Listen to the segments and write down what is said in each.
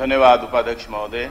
धन्यवाद उपाध्यक्ष महोदय।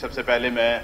सबसे पहले मैं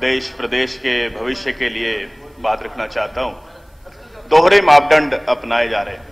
देश, प्रदेश के भविष्य के लिए बात रखना चाहता हूँ। दोहरे मापदंड अपनाए जा रहे हैं,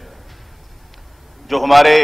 जो हमारे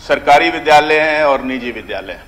सरकारी विद्यालय हैं और निजी विद्यालय हैं।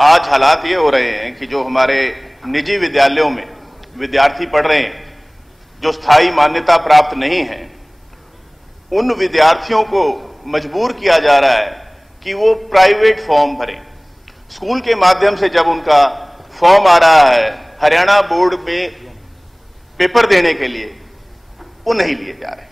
आज हालात ये हो रहे हैं कि जो हमारे निजी विद्यालयों में विद्यार्थी पढ़ रहे हैं, जो स्थायी मान्यता प्राप्त नहीं है, उन विद्यार्थियों को मजबूर किया जा रहा है कि वो प्राइवेट फॉर्म भरें। स्कूल के माध्यम से जब उनका फॉर्म आ रहा है, हरियाणा बोर्ड में पेपर देने के लिए, वो नहीं लिए जा रहे।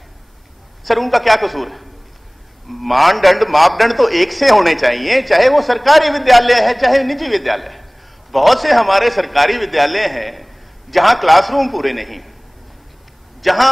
सर, उनका क्या कसूर है? मानदंड, मापदंड तो एक से होने चाहिए, चाहे वो सरकारी विद्यालय है, चाहे निजी विद्यालय है। बहुत से हमारे सरकारी विद्यालय हैं, जहाँ क्लासरूम पूरे नहीं जहाँ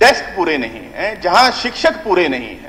डेस्क पूरे नहीं है, जहाँ शिक्षक पूरे नहीं है।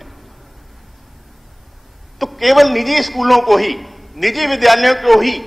तो केवल निजी स्कूलों को ही, निजी विद्यालयों को ही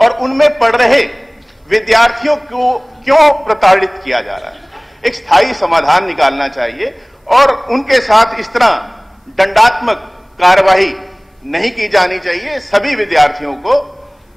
और उनमें पढ़ रहे विद्यार्थियों को क्यों प्रताड़ित किया जा रहा है? एक स्थायी समाधान निकालना चाहिए और उनके साथ इस तरह दंडात्मक कार्यवाही नहीं की जानी चाहिए। सभी विद्यार्थियों को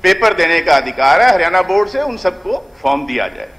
पेपर देने का अधिकार है। हरियाणा बोर्ड से उन सबको फॉर्म दिया जाए।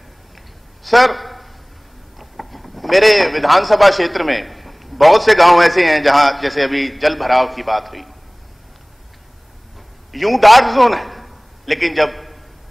सर, मेरे विधानसभा क्षेत्र में बहुत से गाँव ऐसे हैं जहाँ जैसे अभी जल भराव की बात हुई। यूँ डार्क जोन है, लेकिन जब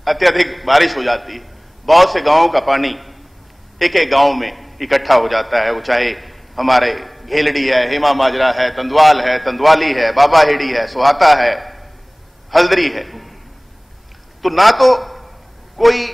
अत्यधिक बारिश हो जाती, बहुत से गाँवों का पानी एक एक गाँव में इकट्ठा हो जाता है। वो चाहे हमारे घेलड़ी है, हेमा माजरा है, तंदवाल है, तंदवाली है, बाबा हेड़ी है, सुहाता है, हल्दरी है। तो ना तो कोई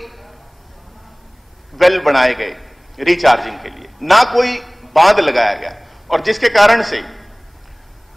वेल बनाए गए, रिचार्जिंग के लिए, ना कोई बाँध लगाया गया। और जिसके कारण से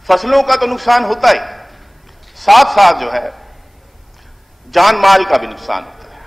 फ़सलों का तो नुकसान होता ही साथ साथ जो है, जान माल का भी नुकसान होता है,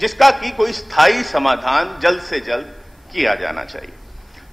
जिसका कि कोई स्थायी समाधान जल्द से जल्द किया जाना चाहिए।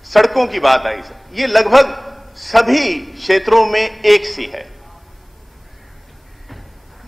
सड़कों की बात आई, सर। ये लगभग सभी क्षेत्रों में एक सी है।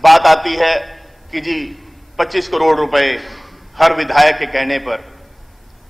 बात आती है कि जी 25 करोड़ रुपए हर विधायक के कहने पर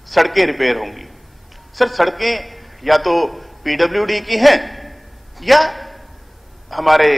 सड़कें रिपेयर होंगी। सर, सड़कें या तो पीडब्ल्यूडी की हैं, या हमारे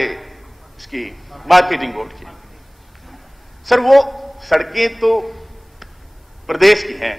इसकी मार्केटिंग बोर्ड की। सर, वो सड़कें तो प्रदेश की हैं।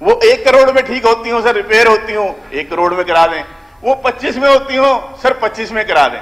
वो एक करोड़ में ठीक होती हो, सर रिपेयर होती हो, एक करोड़ में करा दें। वो पच्चीस में होती हो, सर, पच्चीस में करा दें।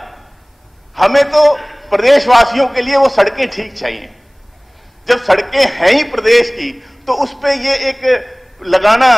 हमें तो प्रदेशवासियों के लिए वो सड़कें ठीक चाहिए। जब सड़कें हैं ही प्रदेश की तो उस पर ये एक लगाना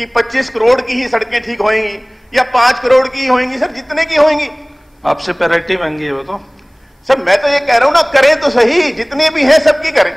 कि 25 करोड़ की ही सड़कें ठीक होंगी या 5 करोड़ की ही होंगी सर जितने की होंगी। आपसे पैरिटी महँगी है वो तो। सर मैं तो ये कह रहा हूँ ना करें तो सही जितने भी हैं सबकी करें।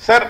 सर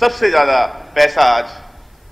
सबसे ज़्यादा पैसा आज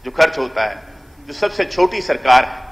जो खर्च होता है जो सबसे छोटी सरकार है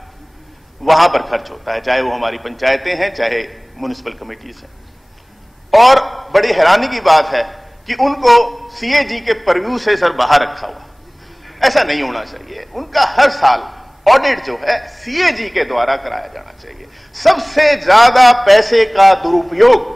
वहाँ पर खर्च होता है चाहे वो हमारी पंचायतें हैं चाहे म्यूनिसिपल कमेटीज हैं। और बड़ी हैरानी की बात है कि उनको सीएजी के परव्यू से सर बाहर रखा हुआ। ऐसा नहीं होना चाहिए। उनका हर साल ऑडिट जो है सीएजी के द्वारा कराया जाना चाहिए। सबसे ज़्यादा पैसे का दुरुपयोग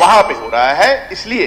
वहाँ पे हो रहा है। इसलिए,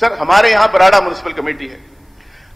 सर, हमारे यहाँ बराड़ा म्यूनिसिपल कमेटी है।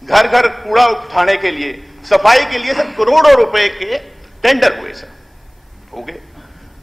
घर घर कूड़ा उठाने के लिए, सफ़ाई के लिए सर करोड़ों रुपए के टेंडर हुए, सर। हो गए।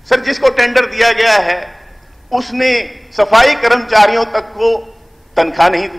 सर, जिसको टेंडर दिया गया है उसने सफ़ाई कर्मचारियों तक को तनख्वाह नहीं दी।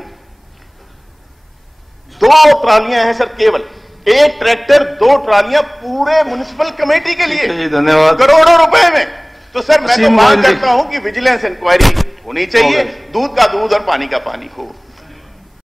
दो ट्रालियाँ हैं सर केवल। एक ट्रैक्टर दो ट्रालियाँ पूरे म्यूनिसिपल कमेटी के लिए। धन्यवाद। करोड़ों रुपए में। तो सर मैं तो मांग करता हूँ कि विजिलेंस इंक्वायरी होनी चाहिए। दूध का दूध और पानी का पानी हो।